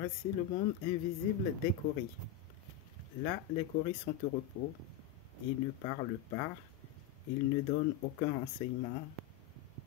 Voici le monde invisible des coris. Là, les coris sont au repos. Ils ne parlent pas. Ils ne donnent aucun renseignement.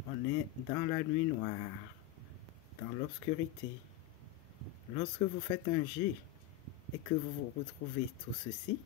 On est dans la nuit noire, dans l'obscurité. Lorsque vous faites un jet et que vous vous retrouvez tout ceci,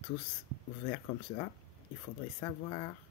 tous ouverts comme ça, il faudrait savoir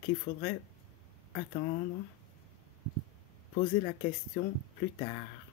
qu'il faudrait attendre, poser la question plus tard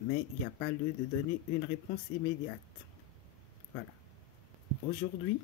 mais il n'y a pas lieu de donner une réponse immédiate. Voilà. Aujourd'hui,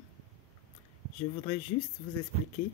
je voudrais juste vous expliquer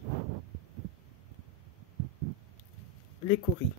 les coris,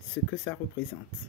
ce que ça représente.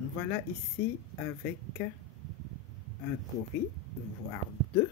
Voilà ici avec un cori, voire deux.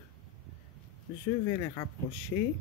Je vais les rapprocher.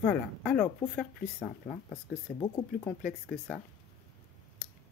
Voilà. Alors, pour faire plus simple, hein, parce que c'est beaucoup plus complexe que ça,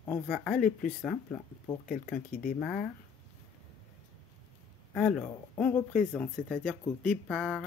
on va aller plus simple pour quelqu'un qui démarre. Alors, on représente, c'est-à-dire qu'au départ,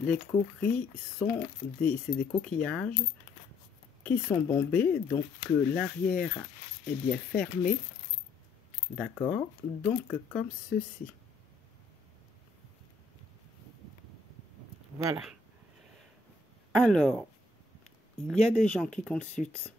les coquilles sont des, des coquillages qui sont bombés, donc euh, l'arrière est bien fermé, d'accord? Donc, comme ceci. Voilà. Alors, il y a des gens qui consultent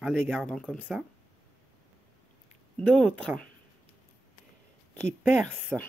en les gardant comme ça. D'autres qui percent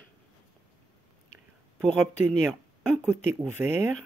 pour obtenir un côté ouvert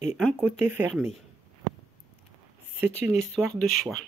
et un côté fermé. C'est une histoire de choix.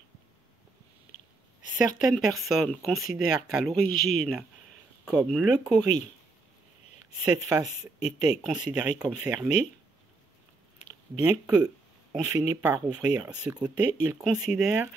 Certaines personnes considèrent qu'à l'origine, comme le cori, cette face était considérée comme fermée, bien que on finit par ouvrir ce côté, ils considèrent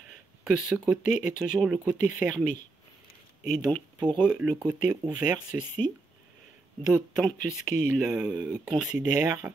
que ce côté est toujours le côté fermé. Et donc, pour eux, le côté ouvert, ceci, d'autant plus qu'ils euh, considèrent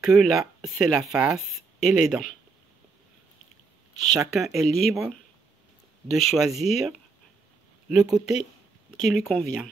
que là, c'est la face et les dents. Chacun est libre de choisir le côté qui lui convient.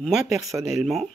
Moi, personnellement,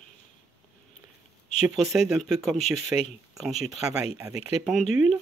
je procède un peu comme je fais quand je travaille avec les pendules.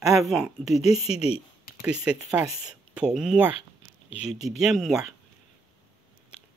Avant de décider que cette face, pour moi, je dis bien moi,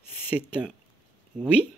c'est un oui,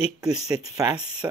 et que cette face,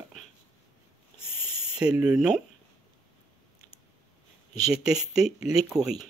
c'est le non, j'ai testé les coris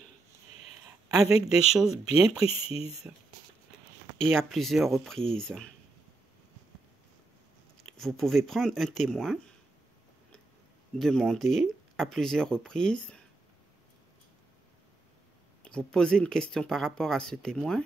avec des choses bien précises et à plusieurs reprises. Vous pouvez prendre un témoin, demander à plusieurs reprises, vous posez une question par rapport à ce témoin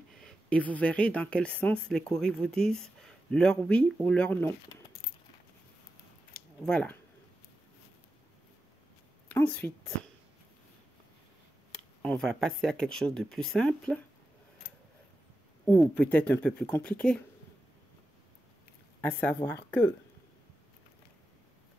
et vous verrez dans quel sens les courriers vous disent leur oui ou leur non. Voilà. Ensuite, on va passer à quelque chose de plus simple ou peut-être un peu plus compliqué, à savoir que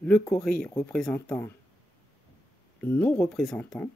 le cori représentant nos représentants,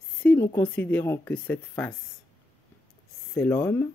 si nous considérons que cette face, c'est l'homme,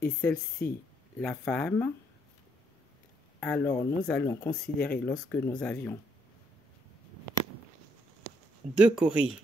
et celle-ci, la femme, alors nous allons considérer lorsque nous avions deux coris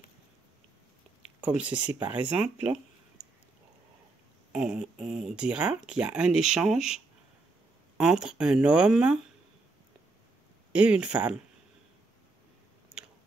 comme ceci par exemple, on, dira qu'il y a un échange entre un homme et une femme.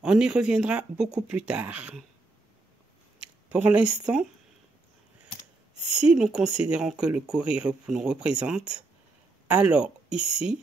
On y reviendra beaucoup plus tard. Pour l'instant, si nous considérons que le courrier nous représente, alors ici,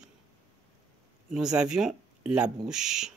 nous avions la bouche,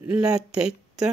la tête,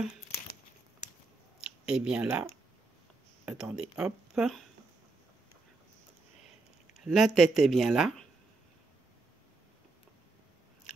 bien là, attendez, hop. La tête est bien là.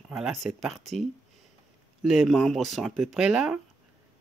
Voilà cette partie. Les membres sont à peu près là.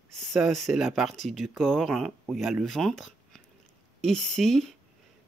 Ça, c'est la partie du corps hein, où il y a le ventre. Ici,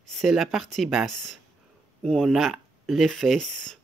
c'est la partie basse où on a les fesses,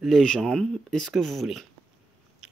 les jambes et ce que vous voulez.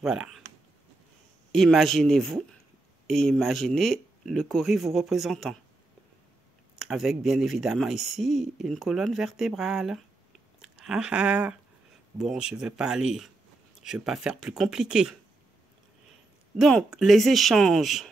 Voilà. Imaginez-vous et imaginez le cori vous représentant. Avec bien évidemment ici une colonne vertébrale. Ah ah. Bon, je ne vais pas aller, je ne vais pas faire plus compliqué. Donc, les échanges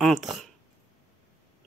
entre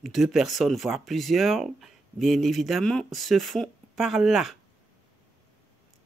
deux personnes, voire plusieurs, bien évidemment, se font par là.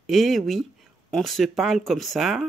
Et oui, on se parle comme ça.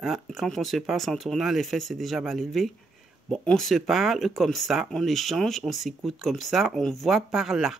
Hein, quand on se parle en tournant, l'effet c'est déjà mal élevé. Bon, on se parle comme ça, on échange, on s'écoute comme ça, on voit par là.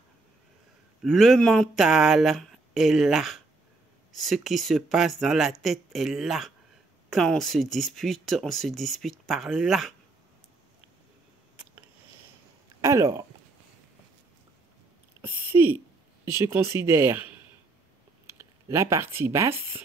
Le mental est là. Ce qui se passe dans la tête est là. Quand on se dispute, on se dispute par là. Alors, si je considère la partie basse,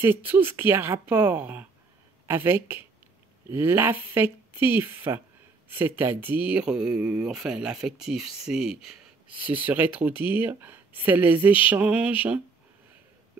c'est tout ce qui a rapport avec l'affectif, c'est-à-dire, euh, enfin, l'affectif, c'est, ce serait trop dire, c'est les échanges,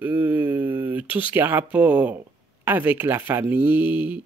euh, tout ce qui a rapport avec la famille,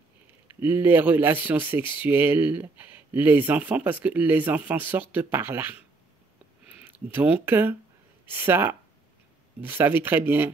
les relations sexuelles, les enfants, parce que les enfants sortent par là. Donc, ça, vous savez très bien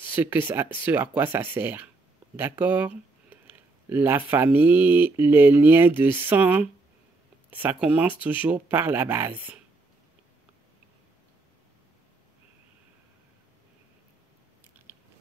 ce, que ce à quoi ça sert. D'accord? La famille, les liens de sang, ça commence toujours par la base.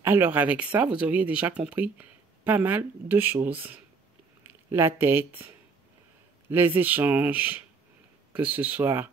Alors avec ça, vous auriez déjà compris pas mal de choses. La tête, les échanges, que ce soit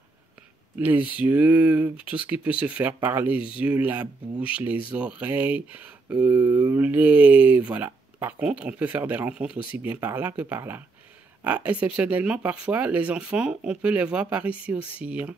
les yeux, tout ce qui peut se faire par les yeux, la bouche, les oreilles, euh, les voilà. Par contre, on peut faire des rencontres aussi bien par là que par là. Ah, exceptionnellement, parfois, les enfants, on peut les voir par ici aussi. Hein.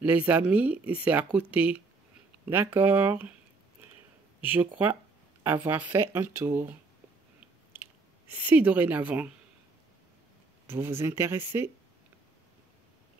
Les amis, c'est à côté. D'accord. Je crois avoir fait un tour. Si dorénavant, vous vous intéressez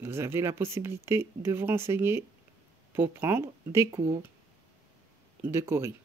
vous avez la possibilité de vous renseigner pour prendre des cours de Cori.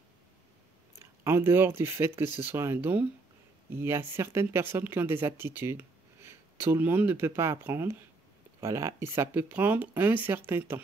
En dehors du fait que ce soit un don, il y a certaines personnes qui ont des aptitudes. Tout le monde ne peut pas apprendre. Voilà, et ça peut prendre un certain temps.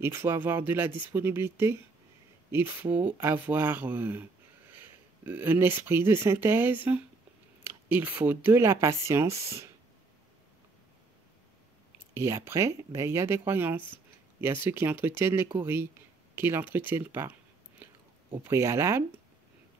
Il faut avoir de la disponibilité, il faut avoir euh, un esprit de synthèse, il faut de la patience et après, ben, il y a des croyances. Il y a ceux qui entretiennent les courriers, qui ne l'entretiennent pas. Au préalable,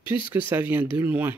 puisque ça vient de loin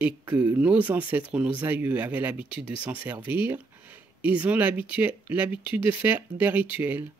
et que nos ancêtres ou nos aïeux avaient l'habitude de s'en servir, ils ont l'habitude de faire des rituels.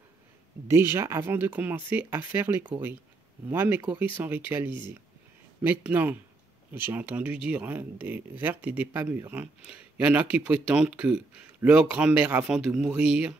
Déjà avant de commencer à faire les courriers. Moi, mes courriers sont ritualisés. Maintenant, j'ai entendu dire hein, des vertes et des pas mûres. Hein. Il y en a qui prétendent que leur grand-mère, avant de mourir,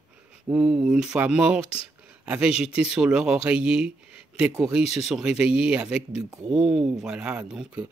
ou une fois morte, avait jeté sur leur oreiller des courriers, se sont réveillés avec de gros, voilà. Donc, euh,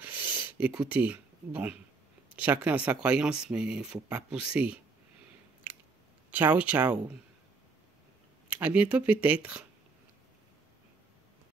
écoutez, bon, chacun a sa croyance, mais il ne faut pas pousser. Ciao, ciao. À bientôt peut-être.